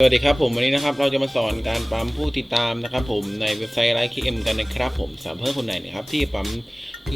สวัสดีครับผมวันนี้นะครับเราจะมาสอนการปั๊มผู้ติดตามนะครับ ผมในเว็บไซต์ไลค์เอ็มกันนะครับผมสามเพื่อนคนไหนนะครับที่ปั๊ม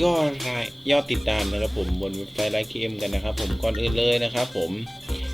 ยอดรายยอดติดตามนะครับ ผมบนเว็บไซต์ไลค์เอ็มกันนะครับ ผมก่อนอื่นเลยนะครับ ผม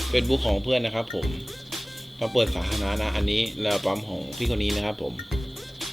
เฟซบุ๊กของเพื่อนนะครับ ผมมาเปิดสาธารณะนะอันนี้แล้วปั๊มของพี่คนนี้นะครับ ผม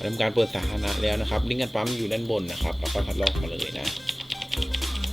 ทำการเปิดสาธารณะแล้วนะครับลิงก์การปั๊มอยู่ด้านบนนะครับแล้วก็คัดลอกมาเลยนะ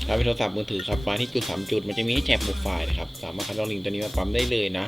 ถ้าเป็นโทรศัพท์มือถือครับมาที่จุดสามจุดมันจะมีให้แจกบุกไฟล์นะครับสามารถคัดลอกลิงก์ตัวนี้มาปั๊มได้เลยนะ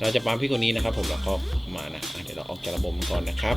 เราจะปั๊มพี่คนนี้นะครับ ผมแล้วก็เข้ามานะเดี๋ยวเราออกจากระบบก่อนนะครับ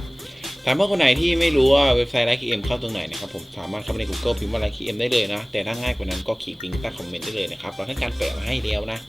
สามารถคนไหนที่ไม่รู้ว่าเว็บไซต์ไลค์เอ็มเข้าตรงไหนนะครับผมสามารถเข้าไปใน Google พิมพ์ว่าไลค์เอ็มได้เลยนะ แต่ถ้าง่ายกว่านั้นก็คลิกลิงก์ใต้คอมเมนต์ได้เลยนะครับเราทำการแปะมาให้แล้วนะ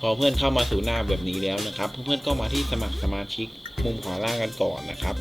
พอเพื่อนเข้ามาสู่หน้าแบบนี้แล้วนะครับเพื่อนๆก็มาที่สมัครสมาชิกมุมขวาล่างกันก่อนนะครับ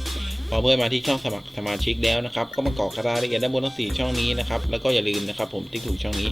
พอเพื่อนมาที่ช่องสมัครสมาชิกแล้วนะครับ ก็มากรอกรายละเอียดด้านบนทั้งสี่ช่องนี้นะครับแล้วก็อย่าลืมนะครับ ผมติ๊กถูกช่องนี้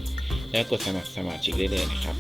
แล้วกดสมัครสมาชิกได้เลยนะครับ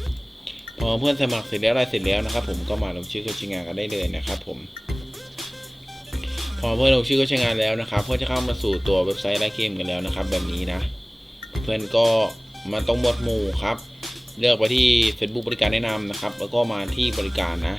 พอเพื่อนสมัครเสร็จแล้วอะไรเสร็จแล้วนะครับ ผมก็มาลงชื่อเข้าใช้งานกันได้เลยนะครับ ผม พอเพื่อนลงชื่อเข้าใช้งานแล้วนะครับ เพื่อนจะเข้ามาสู่ตัวเว็บไซต์ไลฟ์เกมกันแล้วนะครับ แบบนี้นะ เพื่อนก็มาตรงหมวดหมู่ครับ เลือกไปที่ Facebook บริการแนะนำนะครับ แล้วก็มาที่บริการนะ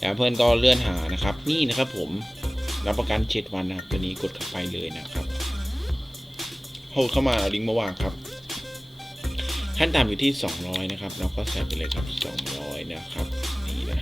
แล้วเพื่อนก็เลื่อนหานะครับ นี่นะครับ ผมรับประกัน7วันนะครับตัวนี้กดเข้าไปเลยนะครับโหลดเข้ามาเอาลิงก์มาวางครับ ขั้นต่ำอยู่ที่ 200 นะครับ เราก็ใส่ไปเลยครับ 200 นะครับ นี่นะ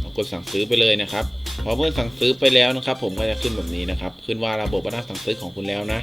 เรากดสั่งซื้อไปเลยนะครับ พอเพื่อนสั่งซื้อไปแล้วนะครับ ผมก็จะขึ้นแบบนี้นะครับ ขึ้นว่าระบบบัตรสั่งซื้อของคุณแล้วนะ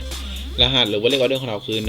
รหัสหรือว่าเลขออเดอร์ของเราคือ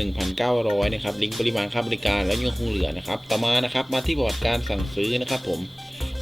1,900 นะครับ ลิงก์ปริมาณค่าบริการแล้วยังคงเหลือนะครับ ต่อมานะครับ มาที่ประวัติการสั่งซื้อนะครับผม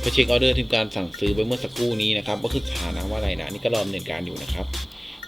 ไปเช็คออเดอร์ที่การสั่งซื้อไปเมื่อสักครู่นี้นะครับว่าคือสถานะว่าอะไรนะนี่ก็รอดำเนินการอยู่นะครับ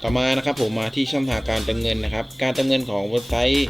ต่อมานะครับผมมาที่ช่องทางการเติมเงินนะครับ การเติมเงินของเว็บไซต์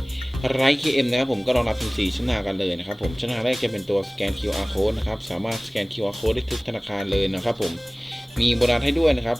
ไรเคเอ็มนะครับผมก็รองรับถึง4ช่องทางกันเลยนะครับผมช่องทางแรกจะเป็นตัวสแกน QR code นะครับสามารถสแกน QR code ได้ทุกธนาคารเลยนะครับผมมีโบนัสให้ด้วยนะครับ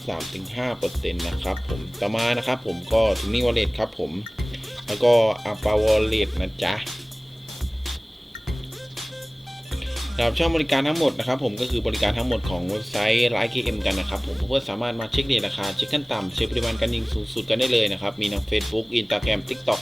3-5%นะครับผมต่อมานะครับผมก็ถึงนี่วอลเล็ตครับผม แล้วก็อาปาวอลเล็ตนะจ๊ะ สำหรับช่องบริการทั้งหมดนะครับผมก็คือบริการทั้งหมดของเว็บไซต์ไลค์เคเอ็มกันนะครับผมเพื่อสามารถมาเช็คเดทราคาเช็คขั้นต่ำเช็คปริมาณการยิงสูงสุดกันได้เลยนะครับมีทั้ง Facebook Instagram TikTok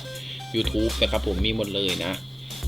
YouTube นะครับผมมีหมดเลยนะ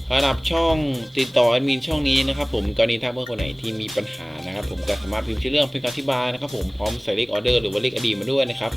สำหรับช่องติดต่อแอดมินช่องนี้นะครับผมกรณีถ้าเพื่อนคนไหนที่มีปัญหานะครับผมก็สามารถพิมพ์ชื่อเรื่องเป็นการอธิบายนะครับผมพร้อมใส่เลขออเดอร์หรือว่าเลขอดีตมาด้วยนะครับ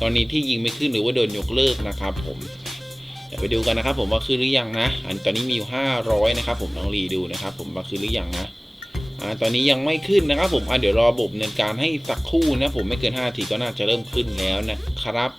กรณีที่ยิงไม่ขึ้นหรือว่าโดนยกเลิกนะครับผม เดี๋ยวไปดูกันนะครับ ผมว่าคือหรือยังนะ อันตอนนี้มีอยู่ 500 นะครับ ผมลองรีดูนะครับ ผมว่าคือหรือยังนะอ่าตอนนี้ยังไม่ขึ้นนะครับ ผมอ่าเดี๋ยวรอระบบเนินการให้สักคู่นะ ผมไม่เกิน5นาทีก็น่าจะเริ่มขึ้นแล้วนะครับ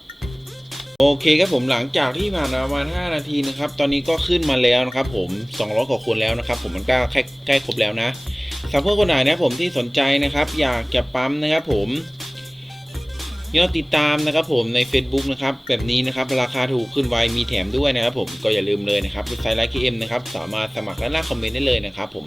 โอเคครับผมหลังจากที่ผ่านมาประมาณ 5 นาทีนะครับ ตอนนี้ก็ขึ้นมาแล้วนะครับ ผม 200 กว่าคนแล้วนะครับ ผมมันก็ใกล้ใกล้ครบแล้วนะสำหรับเพื่อนคนไหนนะผมที่สนใจนะครับ อยากจะปั๊มนะครับ ผม ยอดติดตามนะครับผมใน Facebook นะครับแบบนี้นะครับราคาถูกขึ้นไวมีแถมด้วยนะครับผมก็อย่าลืมเลยนะครับเว็บไซต์ไลค์เอ็มนะครับสามารถสมัครและล่าคอมเมนต์ได้เลยนะครับผม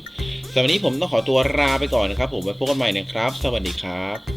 สำหรับวันนี้ผมต้องขอตัวลาไปก่อนนะครับผมไว้พบกันใหม่นะครับ สวัสดีครับ